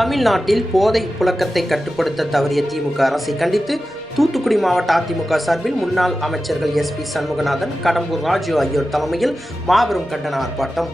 தமிழ்நாட்டில் போதை புழக்கத்தை கட்டுப்படுத்த தவறிய திமுக அரசை கண்டித்து தூத்துக்குடி மாவட்ட அதிமுக சார்பில் முன்னாள் அமைச்சர்கள் எஸ் பி சண்முகநாதன் கடம்பூர் ராஜு ஆகியோர் தலைமையில் மாபெரும் கண்டன ஆர்ப்பாட்டம்.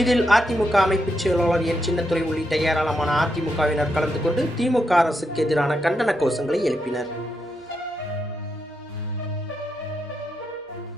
இதில் அதிமுக அமைப்புச் செயலாளர் என். சின்னத்துறை உள்ளிட்ட ஏராளமான அதிமுகவினர் கலந்து கொண்டு திமுக அரசுக்கு எதிரான கண்டன கோஷங்களை எழுப்பினர்.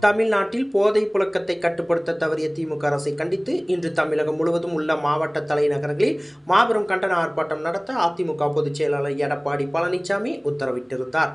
தமிழ்நாட்டில் போதை புழக்கத்தை கட்டுப்படுத்த தவறிய திமுக அரசை கண்டித்து இன்று தமிழகம் முழுவதும் உள்ள மாவட்ட தலைநகரங்களில் மாபெரும் கண்டன ஆர்ப்பாட்டம் நடத்த அதிமுக பொதுச் செயலாளர் எடப்பாடி பழனிசாமி உத்தரவிட்டிருந்தார்.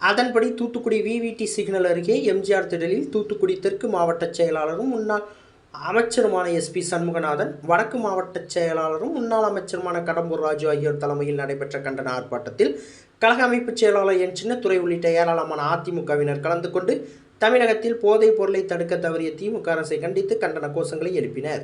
அதன்படி தூத்துக்குடி விவிடி சிக்னல் அருகே எம்ஜிஆர் திடலில் தூத்துக்குடி தெற்கு மாவட்ட செயலாளரும் முன்னாள் அமைச்சருமான எஸ்பி சண்முகநாதன் வடக்கு மாவட்ட செயலாளரும் முன்னாள் அமைச்சருமான கடம்பூர் ராஜு ஆகியோர் தலைமையில் நடைபெற்ற கண்டன ஆர்ப்பாட்டத்தில் கழக அமைப்பு செயலாளர் என் சின்னத்துறை உள்ளிட்ட ஏராளமான அதிமுகவினர் கலந்து கொண்டு தமிழகத்தில் போதைப் பொருளை தடுக்க தவறிய திமுக அரசை கண்டித்து கண்டன கோஷங்களை எழுப்பினர்.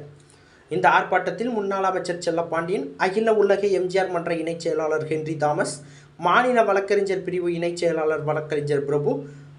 இந்த ஆர்ப்பாட்டத்தில் முன்னாள் அமைச்சர் செல்லப்பாண்டியன் அகில உலக எம்ஜிஆர் மன்ற இணைச் செயலாளர் ஹென்றி தாமஸ் மாநில வழக்கறிஞர் பிரிவு இணைச் செயலாளர் வழக்கறிஞர் பிரபு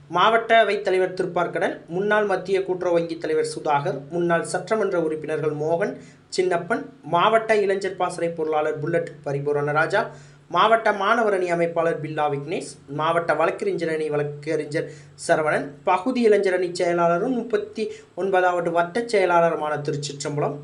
மாவட்ட அவைத்தலைவர் திருப்பார்கடல் முன்னாள் மத்திய கூட்டுறவு வங்கி தலைவர் சுதாகர் முன்னாள் சட்டமன்ற உறுப்பினர்கள் மோகன் சின்னப்பன் மாவட்ட இளைஞர் பாசறை பொருளாளர் புல்லட் பரிபூரணராஜா மாவட்ட மாணவர் அணி அமைப்பாளர் பில்லா விக்னேஷ் மாவட்ட வழக்கறிஞர் அணி வழக்கறிஞர் சரவணன் பகுதி இளைஞர் அணி செயலாளரும் முப்பத்தி ஒன்பதாவது வட்ட செயலாளருமான திருச்சிற்றம்பலம்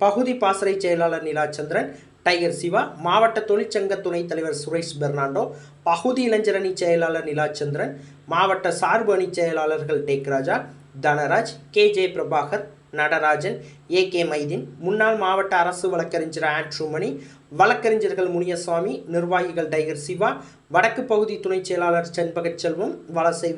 பகுதி பாசறை செயலாளர் நிலாச்சந்திரன் டைகர் சிவா மாவட்ட தொழிற்சங்க துணைத் தலைவர் சுரேஷ் பெர்னாண்டோ பகுதி இளைஞர் அணி செயலாளர் நிலாச்சந்திரன் மாவட்ட சார்பு அணி செயலாளர்கள் டேக்ராஜா Dhanaraj K J Prabhakar Natarajan A. K. Mydeen முன்னாள் மாவட்ட அரசு வழக்கறிஞர் ஆண்ட்ரூமணி வழக்கறிஞர்கள் முனியசாமி நிர்வாகிகள் டைகர் சிவா வடக்கு பகுதி துணைச் செயலாளர் செண்பகச் செல்வம் வலசை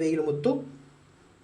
வெயில்முத்து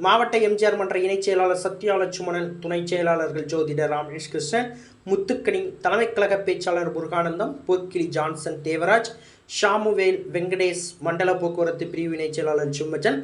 மாவட்ட எம்ஜிஆர் மன்ற இணைச் செயலாளர் சத்யாலட்சுமணன் துணைச் செயலாளர்கள் ஜோதிடர் ராமேஷ் கிருஷ்ணன் முத்துக்கணி தலைமைக் கழக பேச்சாளர் முருகானந்தம் போக்கிலி ஜான்சன் தேவராஜ் ஷாமுவேல் வெங்கடேஷ் மண்டல போக்குவரத்து பிரிவு இணைச் செயலாளர் சும்மஜன்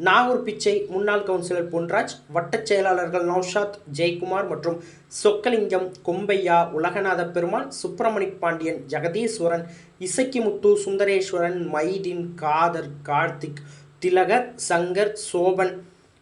நாகூர் பிச்சை முன்னாள் கவுன்சிலர் பொன்ராஜ் வட்டச் செயலாளர்கள் நௌஷாத் ஜெயக்குமார் மற்றும் சொக்கலிங்கம் கொம்பையா உலகநாத பெருமாள் சுப்பிரமணி பாண்டியன் ஜெகதீஸ்வரன் இசக்கிமுத்து சுந்தரேஸ்வரன் மைதீன் காதர் கார்த்திக் திலகர் சங்கர் சோபன்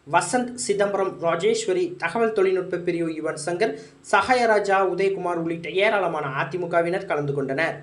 வசந்த் சிதம்பரம் ராஜேஸ்வரி தகவல் தொழில்நுட்ப பிரிவு யுவன் சங்கர் சகாயராஜா உதயகுமார் உள்ளிட்ட ஏராளமான அதிமுகவினர் கலந்து கொண்டனர்.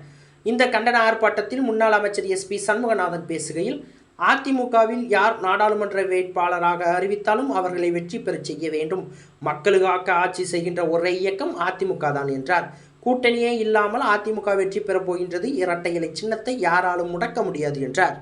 இந்த கண்டன ஆர்ப்பாட்டத்தில் முன்னாள் அமைச்சர் எஸ் பி சண்முகநாதன் பேசுகையில் அதிமுகவில் யார் நாடாளுமன்ற வேட்பாளராக அறிவித்தாலும் அவர்களை வெற்றி பெறச் செய்ய வேண்டும். மக்களுக்காக ஆட்சி செய்கின்ற ஒரே இயக்கம் அதிமுக தான் என்றார். கூட்டணியே இல்லாமல் அதிமுக வெற்றி பெறப் போகின்றது இரட்டை இலை சின்னத்தை யாராலும் முடக்க முடியாது என்றார்.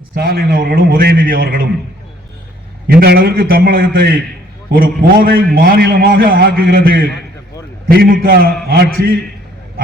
ஸ்டாலின் அவர்களும் உதயநிதி அவர்களும் இந்த அளவிற்கு தமிழகத்தை ஒரு போதை மாநிலமாக ஆக்குகிறது திமுக ஆட்சி.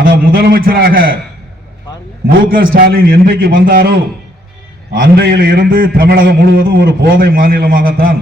அத முதலமைச்சராக மு க ஸ்டாலின் என்றைக்கு வந்தாரோ அன்றையில் இருந்து தமிழகம் முழுவதும் ஒரு போதை மாநிலமாகத்தான்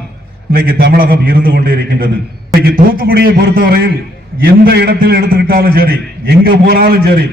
இன்னைக்கு தமிழகம் இருந்து கொண்டே இருக்கின்றது. இன்னைக்கு தூத்துக்குடியை பொறுத்தவரையில் எந்த இடத்தில் எடுத்துக்கிட்டாலும் சரி எங்க போனாலும் சரி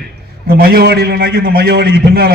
இந்த மையவாடியில் இந்த மையவாடிக்கு பின்னால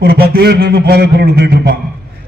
ஒரு பத்து பேர் இருந்து போதைப் பொருள் எடுத்துக்கிட்டு இருப்பான்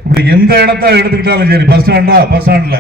இப்படி எந்த இடத்த எடுத்துக்கிட்டாலும் சரி பஸ் ஸ்டாண்டா பஸ் ஸ்டாண்ட்ல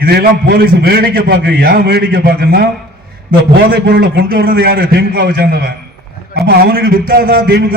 இதையெல்லாம் போலீஸ் வேடிக்கை பார்க்க ஏன் வேடிக்கை பார்க்கன்னா இந்த போதைப் பொருளை கொண்டு வர்றது யாரு? திமுகவை சேர்ந்தவன். அப்ப அவனுக்கு வித்தாதான் திமுக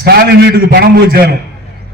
ஸ்டாலின் வீட்டுக்கு பணம் போய் சேரும்.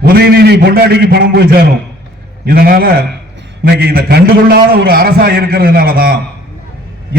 உதயநிதி பொண்டாட்டிக்கு பணம் போய் சேரும். இதனால இன்னைக்கு இதை கண்டுகொள்ளாத ஒரு அரசா இருக்கிறதுனால தான்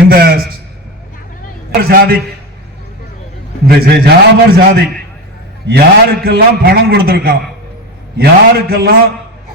இந்த சாதி இந்த ஜாபர் சாதி யாருக்கெல்லாம் பணம் கொடுத்திருக்கான் யாருக்கெல்லாம்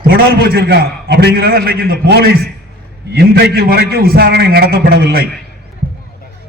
தொடர்பு வச்சிருக்கான் அப்படிங்கிறத இன்னைக்கு இந்த போலீஸ் இன்றைக்கு வரைக்கும் விசாரணை நடத்தப்படவில்லை.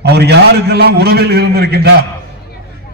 அவர் யாருக்கெல்லாம் உறவில் இருந்திருக்கின்றார்?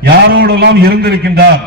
யாரோடெல்லாம் இருந்திருக்கின்றார்?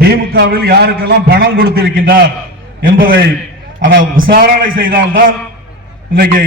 திமுகவில் யாருக்கெல்லாம் பணம் கொடுத்திருக்கின்றார் என்பதை அதாவது விசாரணை செய்தால்தான் இன்னைக்கு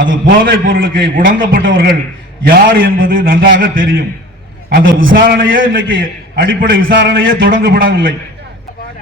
அது போதைப் பொருளுக்கு உடந்தப்பட்டவர்கள் யார் என்பது நன்றாக தெரியும். அந்த விசாரணையே இன்னைக்கு அடிப்படை விசாரணையே தொடங்கப்படவில்லை.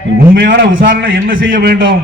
உண்மையான விசாரணை என்ன செய்ய வேண்டும்?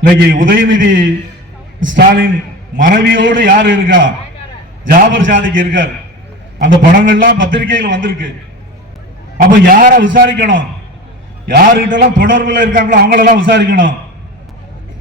இன்னைக்கு உதயநிதி ஸ்டாலின் மனைவியோடு யார் இருக்கா? ஜாபர் சாதிக்கு இருக்கார். அந்த படங்கள்லாம் பத்திரிகையில் வந்திருக்கு. அப்ப யார விசாரிக்கணும்? யாருக்கிட்டலாம் எல்லாம் இருக்காங்களோ அவங்களெல்லாம் விசாரிக்கணும்.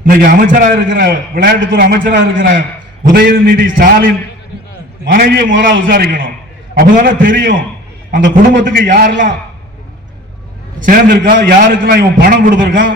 இன்னைக்கு அமைச்சராக இருக்கிற விளையாட்டுத்துறை அமைச்சராக இருக்கிற உதயநிதி ஸ்டாலின் மனைவியை முதலாக விசாரிக்கணும். அப்பதானே தெரியும் அந்த குடும்பத்துக்கு யாரெல்லாம் சேர்ந்திருக்கா யாருக்கெல்லாம் இவன் பணம் கொடுத்துருக்கான்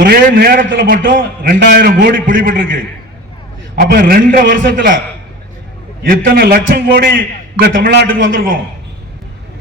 ஒரே நேரத்தில் மட்டும் ரெண்டாயிரம் கோடி பிடிபட்டிருக்கு. அப்ப ரெண்டரை வருஷத்துல எத்தனை லட்சம் கோடி இந்த தமிழ்நாட்டுக்கு வந்திருக்கோம்?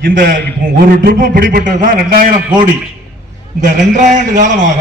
இந்த இப்போ ஒரு ட்ரிப்பு பிடிப்பட்டது தான் ரெண்டாயிரம் கோடி. இந்த ரெண்டாயிரம் காலமாக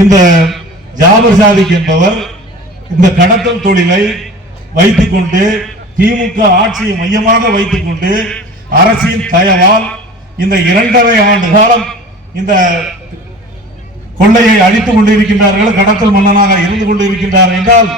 இந்த ஜாபர் சாதிக் என்பவர் இந்த கடத்தல் தொழிலை வைத்துக் கொண்டு திமுக ஆட்சியை மையமாக வைத்துக் கொண்டு அரசின் தயவால் இந்த இரண்டரை ஆண்டு காலம் இந்த கொள்ளையை அழித்துக் கொண்டிருக்கின்றார்கள் கடத்தல் மன்னனாக இருந்து கொண்டிருக்கின்றார் என்றால்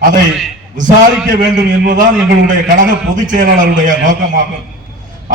அதை விசாரிக்க வேண்டும் என்பதுதான் எங்களுடைய கழக பொதுச் செயலாளருடைய நோக்கமாகும்.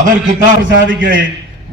அதற்கு தான் விசாரிக்க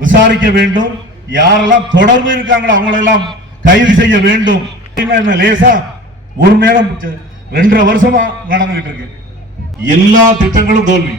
விசாரிக்க வேண்டும். யாரெல்லாம் தொடர்பு இருக்காங்களோ அவங்களெல்லாம் கைது செய்ய வேண்டும். என்ன என்ன லேசா ஒரு நேரம் ரெண்டரை வருஷமா நடந்துகிட்டு இருக்கு. எல்லா திட்டங்களும் தோல்வி.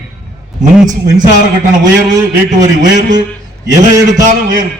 மின்சார கட்டண உயர்வு வீட்டு வரி உயர்வு எதை எடுத்தாலும் உயர்வு.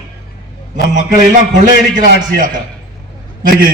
நம் மக்களை எல்லாம் கொள்ளையடிக்கிற ஆட்சியாக இன்னைக்கு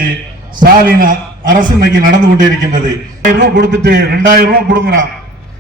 ஸ்டாலின் அரசு இன்னைக்கு நடந்து கொண்டே இருக்கின்றது ஆயிரம் ரூபாய் கொடுத்துட்டு ரெண்டாயிரம் ரூபாய் கொடுக்குறான்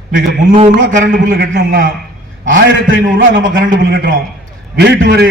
இன்னைக்கு முந்நூறு ரூபாய் கரண்ட் பில்லு கட்டினோம்னா ஆயிரத்தி ஐநூறு நம்ம கரண்ட் பில் கட்டுறோம். வீட்டு வரி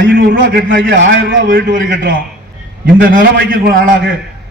ஐநூறுரூவா கட்டினாக்கி ஆயிரம் வீட்டு வரி கட்டுறோம். இந்த நிலைமைக்கு ஆளாக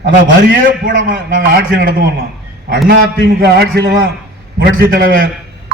அதான் வரியே போடாம நாங்கள் ஆட்சி நடத்துவோம் அண்ணா திமுக ஆட்சியில தான் புரட்சி தலைவர்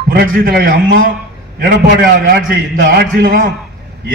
புரட்சி தலைவர் அம்மா எடப்பாடி ஆட்சி. இந்த ஆட்சியில் தான்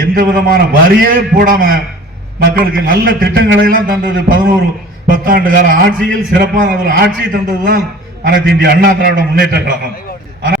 எந்த விதமான வரியே போடாம மக்களுக்கு நல்ல திட்டங்களை எல்லாம் தந்தது. பதினோரு பத்தாண்டு கால ஆட்சியில் சிறப்பான ஒரு ஆட்சி தந்ததுதான் அனைத்து இந்திய அண்ணா திராவிட முன்னேற்ற கழகம்.